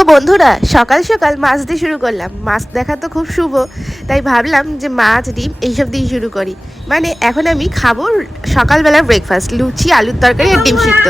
তো বন্ধুরা সকাল সকাল মাছ দিয়ে শুরু করলাম। মাছ দেখা তো খুব শুভ তাই ভাবলাম যে মাছ ডিম এইসব দিয়ে শুরু করি। মানে এখন আমি খাব সকালবেলা ব্রেকফাস্ট লুচি আলুর তরকারি আর ডিম সিদ্ধ।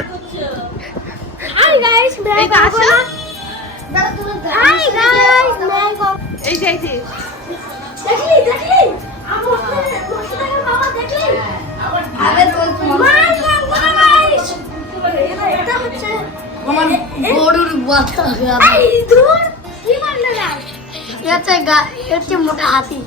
এই যে। মোটা হাতি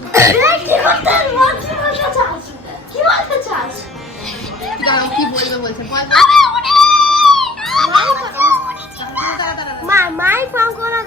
কি বলতে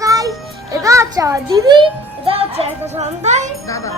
গাইস এটা হচ্ছে দিদি এটা হচ্ছে একটা সন্তান দাদা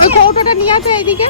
ওই কৌটোটা নিয়ে আসো এইদিকে।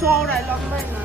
চওড়ায় লম্বায় না।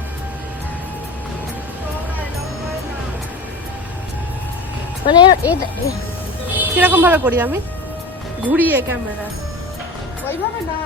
মানে কীরকম ভাবে করি আমি? ঘুরিয়ে ক্যামেরা। ওইভাবে না।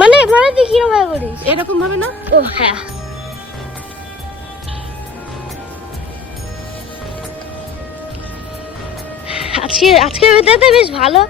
মানে মানে তুই কীরকম ভাবে করিস? এরকম ভাবে না? ও হ্যাঁ। আজকে আজকের ওয়েদারটা বেশ ভালো।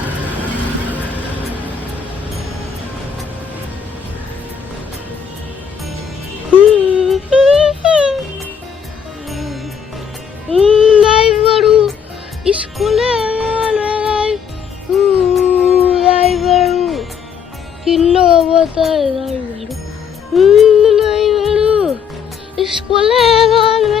স্কুলে গানবে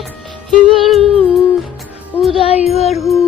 বারু উদয় বারু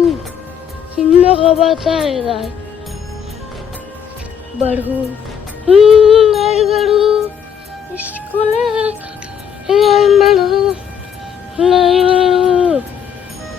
কিন্ন অবতায় নাই বারু নাই বারু স্কুলে নাই বারু নাই বারু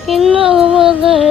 কিন্ন অবতায়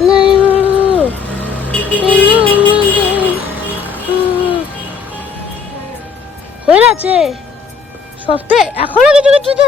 নাই বারু হয়ে আছে সপ্তাহে এখনও কিছু কিছু তো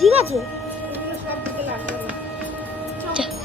ঠিক আছে?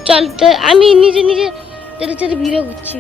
চল আমি নিজে নিজে তেলে তেরে ভিডিও করছি।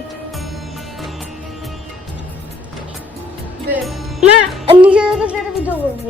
না নিজে নিজে ভিডিও করব।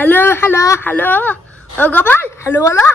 হ্যালো হ্যালো হ্যালো ও গোপাল হ্যালো বলো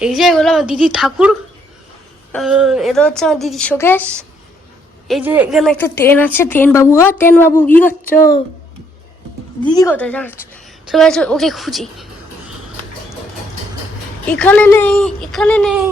এই যে এগুলো আমার দিদির ঠাকুর এটা হচ্ছে আমার দিদির শোকেশ এই যে এখানে একটা ট্রেন আছে ট্রেন বাবু হ্যাঁ ট্রেন বাবু কি করছ দিদি কোথায় যাচ্ছ চলে আসো ওকে খুঁজি এখানে নেই এখানে নেই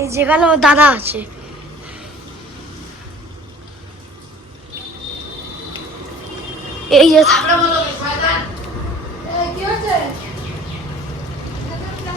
এই যেখানে আমার দাদা আছে এই যে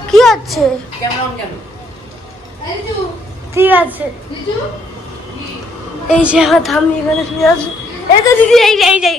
কি হচ্ছে? ঠিক আছে। এই যে আমার থামি এখানে শুয়ে আছে। এই তো দিদি এই যে এই যে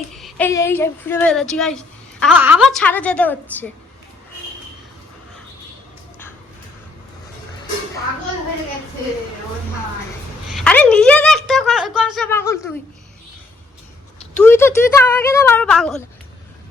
এই যে এই যে খুঁজে পেয়ে যাচ্ছি গাইস আবার ছাড়া যেতে হচ্ছে। আরে নিজে দেখতে কনসা পাগল তুই। তো তুই তো আমাকে তো বড় পাগল।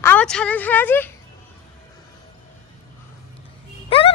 আবার ছাদে ছাড়াছি দাদা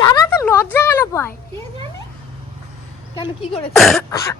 দাদা তো লজ্জা কেন পায়। কেন কি করেছে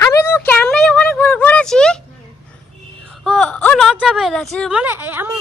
আমি তো ক্যামেরাই ওখানে করে- করেছি ও ও লজ্জা পেয়ে গেছে মানে এমন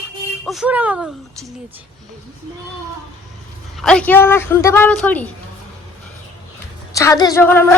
ও সুরে মতন চিল্লিয়েছে। আরে কেউ না শুনতে পারবে থরি ছাদে যখন আমরা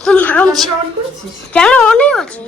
তো নামছি কেন অনেক আছে?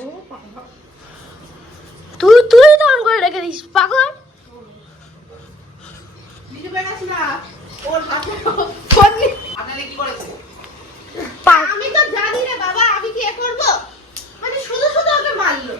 তুই তো অন করে রেখে দিস পাগল। আমি তো জানি না বাবা আমি কি করব? মানে শুধু শুধু ওকে মারলো।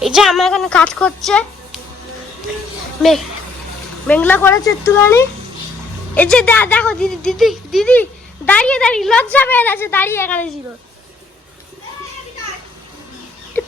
এই যে আমার এখানে কাজ করছে। মে- মেঘলা করেছে একটুখানি। এই যে দেখো দিদি দিদি দিদি দাঁড়িয়ে দাঁড়িয়ে লজ্জা পেয়ে গেছে দাঁড়িয়ে এখানে ছিল।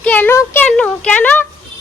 কেন কেন কেন?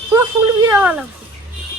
পুরো ফুল ভিড়ে গেল।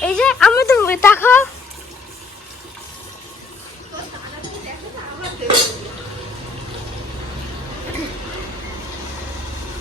এই যে, আমি তো দেখো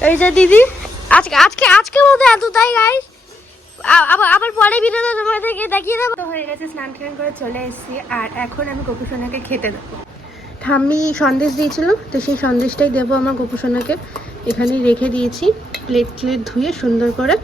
এই যে, দিদি, আজকে আজকে আজকে মতো এত, তাই আবার আবার পরে ভিডিওতে তোমাদেরকে দেখিয়ে দেবো। হয়ে গেছে স্নান টান করে চলে এসেছি, আর এখন আমি গোপুসোনাকে খেতে দেবো। ঠাম্মি সন্দেশ দিয়েছিল, তো সেই সন্দেশটাই দেবো আমার গোপুসোনাকে। এখানে রেখে দিয়েছি প্লেট প্লেট ধুয়ে সুন্দর করে।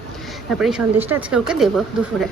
তারপরে এই সন্দেশটা আজকে ওকে দেবো দুপুরে।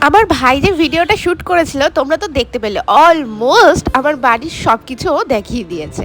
আমার ভাই যে ভিডিওটা শ্যুট করেছিল, তোমরা তো দেখতে পেলে। অলমোস্ট আমার বাড়ির সব কিছু দেখিয়ে দিয়েছে।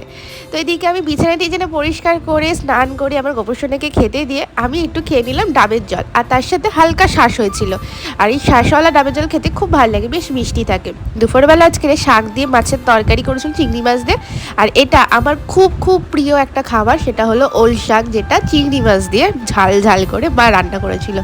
তো এদিকে আমি বিছানা টিছানা পরিষ্কার করে, স্নান করে আমার গোপসোনাকে খেতে দিয়ে আমি একটু খেয়ে নিলাম ডাবের জল। আর তার সাথে হালকা শ্বাস হয়েছিল। আর এই শ্বাসওয়ালা ডাবের জল খেতে খুব ভালো লাগে, বেশ মিষ্টি থাকে। দুপুরবেলা আজকে শাক দিয়ে মাছের তরকারি করেছিল চিংড়ি মাছ দিয়ে। আর এটা আমার খুব খুব প্রিয় একটা খাবার, সেটা হলো ওল শাক, যেটা চিংড়ি মাছ দিয়ে ঝাল ঝাল করে মা রান্না করেছিল।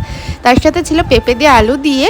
তার সাথে ছিল পেঁপে দিয়ে আলু দিয়ে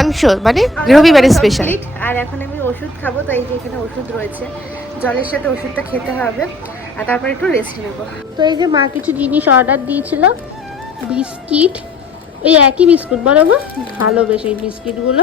মাংস মানে রবিবারের স্পেশাল আর এখন আমি ওষুধ খাব তো এই যে এখানে ওষুধ রয়েছে। জলের সাথে ওষুধটা খেতে হবে আর তারপর একটু রেস্ট নেব। তো এই যে মা কিছু জিনিস অর্ডার দিয়েছিল বিস্কিট। ওই একই বিস্কুট বলো মা ভালো বেশ এই বিস্কিটগুলো।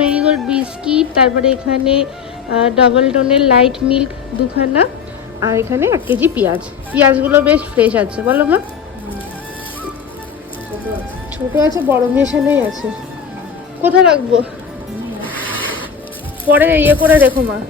মেরিগোল্ড বিস্কিট তারপরে এখানে ডবল টোনের লাইট মিল্ক দুখানা আর এখানে এক কেজি পেঁয়াজ। পেঁয়াজগুলো বেশ ফ্রেশ আছে বলো মা। ছোট আছে বড় মেশানোই আছে। কোথায় রাখব? পরে ইয়ে করে রেখো মা।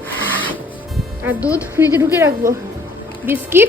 আর দুধ ফ্রিজে ঢুকিয়ে রাখব। বিস্কিট?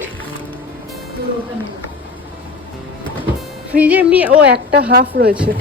ফ্রিজে এমনি ও একটা হাফ রয়েছে।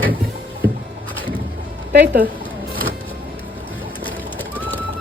তাই তো?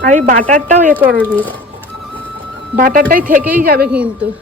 আর এই বাটারটাও এ করনি বাটারটাই থেকেই যাবে কিন্তু।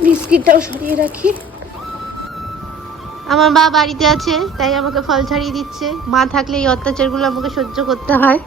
বিস্কিটটাও সরিয়ে রাখি। আমার মা বাড়িতে আছে তাই আমাকে ফল ছাড়িয়ে দিচ্ছে। মা থাকলে এই অত্যাচারগুলো আমাকে সহ্য করতে হয়।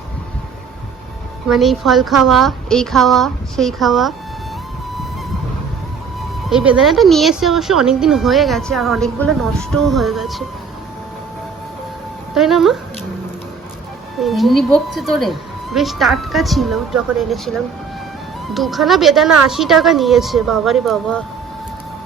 মানে এই ফল খাওয়া এই খাওয়া সেই খাওয়া। এই বেদানাটা নিয়ে এসে অবশ্য অনেকদিন হয়ে গেছে আর অনেকগুলো নষ্টও হয়ে গেছে। তাই না মা? এমনি বকছে তোরে? বেশ টাটকা ছিল যখন এনেছিলাম। দুখানা বেদানা আশি টাকা নিয়েছে বাবারে বাবা।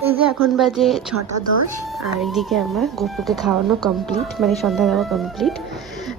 এই যে এখন বাজে ছটা দশ আর এইদিকে আমার গপুকে খাওয়ানো কমপ্লিট মানে সন্ধ্যা দেওয়া কমপ্লিট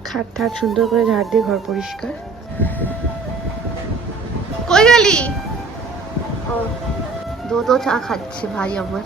খাট ঠাট সুন্দর করে ঝাড় দিয়ে ঘর পরিষ্কার। কই গেলি? ও দুধও চা খাচ্ছে ভাই আমার।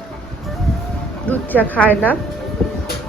দুধ চা খায় না।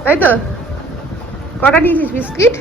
তাই তো? কটা নিয়েছিস বিস্কিট?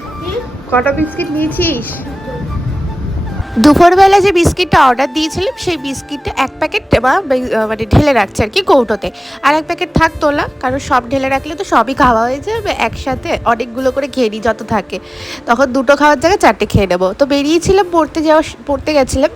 কটা বিস্কিট নিয়েছিস? দুপুরবেলা যে বিস্কিটটা অর্ডার দিয়েছিলাম, সেই বিস্কিটটা এক প্যাকেট বে- মানে ঢেলে রাখছে আর কি কৌটোতে। আর এক প্যাকেট থাক তোলা, কারণ সব ঢেলে রাখলে তো সবই খাওয়া হয়ে যাবে। একসাথে অনেকগুলো করে খেয়ে নিই যত থাকে, তখন দুটো খাওয়ার জায়গায় চারটে খেয়ে নেব। তো বেরিয়েছিলাম, পড়তে যাওয়া পড়তে গেছিলাম।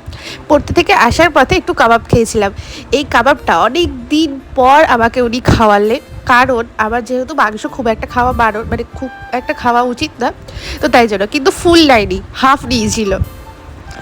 পড়তে থেকে আসার পথে একটু কাবাব খেয়েছিলাম। এই কাবাবটা অনেক দিন পর আমাকে উনি খাওয়ালে কারণ আমার যেহেতু মাংস খুব একটা খাওয়া বারণ মানে খুব একটা খাওয়া উচিত না, তো তাই জন্য। কিন্তু ফুল নেয়নি হাফ নিয়েছিল।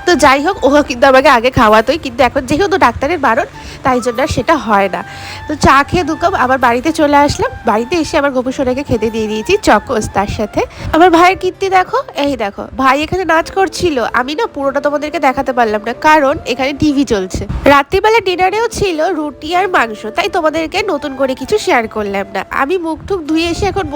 তো যাই হোক ও কিন্তু আমাকে আগে খাওয়াতোই কিন্তু এখন যেহেতু ডাক্তারের বারণ তাই জন্য সেটা হয় না। তো চা খেয়ে দুকাম আবার বাড়িতে চলে আসলাম। বাড়িতে এসে আমার গোপুসোনাকে খেতে দিয়ে দিয়েছি চকোস তার সাথে। আমার ভাইয়ের কীর্তি দেখো, এই দেখো, ভাই এখানে নাচ করছিল। আমি না পুরোটা তোমাদেরকে দেখাতে পারলাম না, কারণ এখানে টিভি চলছে। রাত্রিবেলা ডিনারেও ছিল রুটি আর মাংস, তাই তোমাদেরকে নতুন করে কিছু শেয়ার করলাম না। আমি মুখ টুক ধুয়ে এসে এখন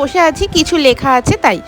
বসে আছি, কিছু লেখা আছে তাই।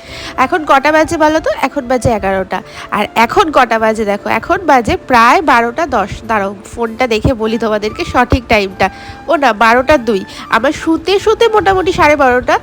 এখন কটা বাজে বলো তো? এখন বাজে এগারোটা। আর এখন কটা বাজে দেখো? এখন বাজে প্রায় বারোটা দশ। দাঁড়াও ফোনটা দেখে বলি তোমাদেরকে সঠিক টাইমটা। ও না, বারোটা দুই। আমার শুতে শুতে মোটামুটি সাড়ে বারোটা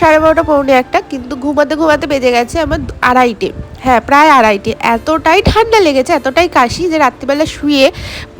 সাড়ে বারোটা পৌনে একটা, কিন্তু ঘুমাতে ঘুমাতে বেজে গেছে আমার আড়াইটে। হ্যাঁ প্রায় আড়াইটে। এতটাই ঠান্ডা লেগেছে, এতটাই কাশি যে রাত্রিবেলা শুয়ে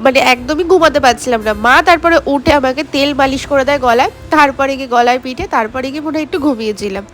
মানে একদমই ঘুমাতে পারছিলাম না। মা তারপরে উঠে আমাকে তেল মালিশ করে দেয় গলায়, তারপরে গিয়ে গলায় পিঠে, তারপরে গিয়ে মনে একটু ঘুমিয়েছিলাম।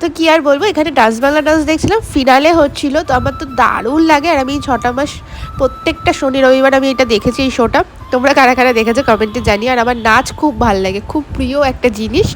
তো কি আর বলব, এখানে ডান্স বাংলা ডান্স দেখছিলাম ফিনালে হচ্ছিল, তো আমার তো দারুণ লাগে। আর আমি ছটা মাস, প্রত্যেকটা শনি রবিবার আমি এটা দেখেছি এই শোটা তোমরা কারা কারা দেখেছ কমেন্টে জানিও। আর আমার নাচ খুব ভালো লাগে, খুব প্রিয় একটা জিনিস।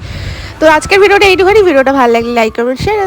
তো আজকের ভিডিওটা এইটুখানি। ভিডিওটা ভালো লাগলে লাইক কমেন্ট শেয়ার